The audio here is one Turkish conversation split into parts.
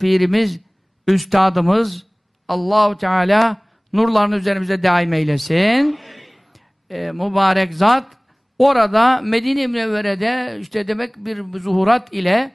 pirimiz, üstadımız Allahu Teala nurlarını üzerimize daim eylesin. Ee, mübarek zat orada Medine-i Münevvere'de işte demek bir zuhurat ile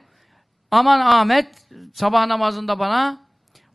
aman Ahmet sabah namazında bana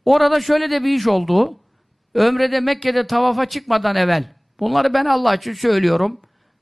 orada şöyle de bir iş oldu. Ömre'de Mekke'de tavafa çıkmadan evvel bunları ben Allah için söylüyorum.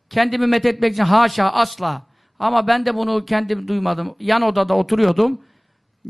Kendimi methetmek için haşa asla. Ama ben de bunu kendim duymadım. Yan odada oturuyordum.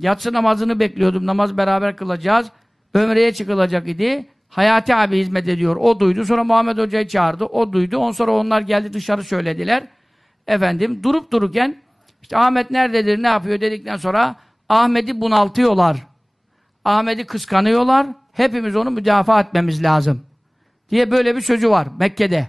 Yatsı namazını bekliyordum. Namaz beraber kılacağız. Ömre'ye çıkılacak idi. Hayati abi hizmet ediyor. O duydu. Sonra Muhammed Hoca'yı çağırdı. O duydu. On sonra onlar geldi dışarı söylediler. Efendim durup dururken işte Ahmet nerededir, ne yapıyor dedikten sonra Ahmet'i bunaltıyorlar. Ahmet'i kıskanıyorlar. Hepimiz onu müdafaa etmemiz lazım. Diye böyle bir sözü var Mekke'de.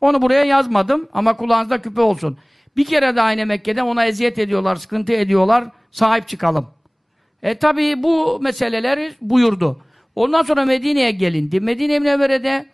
Onu buraya yazmadım ama kulağınızda küpe olsun. Bir kere de aynı Mekke'de ona eziyet ediyorlar, sıkıntı ediyorlar. Sahip çıkalım. E tabi bu meseleleri buyurdu. Ondan sonra Medine'ye gelindi. Medine-i Münevvere'de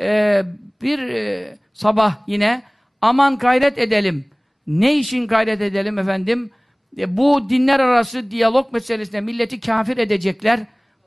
e, bir e, sabah yine aman gayret edelim. Ne için gayret edelim efendim? E, bu dinler arası diyalog meselesinde milleti kafir edecekler.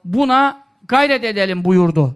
Buna gayret edelim buyurdu.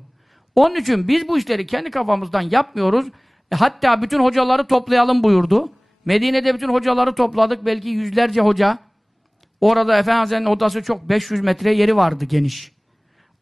Onun için biz bu işleri kendi kafamızdan yapmıyoruz. E, hatta bütün hocaları toplayalım buyurdu. Medine'de bütün hocaları topladık. Belki yüzlerce hoca. Orada Efendimiz'in odası çok 500 metre yeri vardı geniş.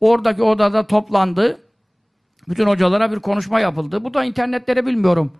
Oradaki odada toplandı. Bütün hocalara bir konuşma yapıldı. Bu da internetlere bilmiyorum.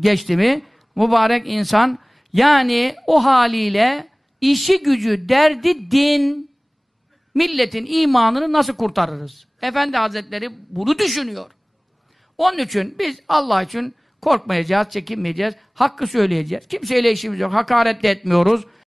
Geçti mi? Mübarek insan. Yani o haliyle işi gücü, derdi din. Milletin imanını nasıl kurtarırız? Efendi Hazretleri bunu düşünüyor. Onun için biz Allah için korkmayacağız, çekinmeyeceğiz. Hakkı söyleyeceğiz. Kimseyle işimiz yok. Hakaret de etmiyoruz.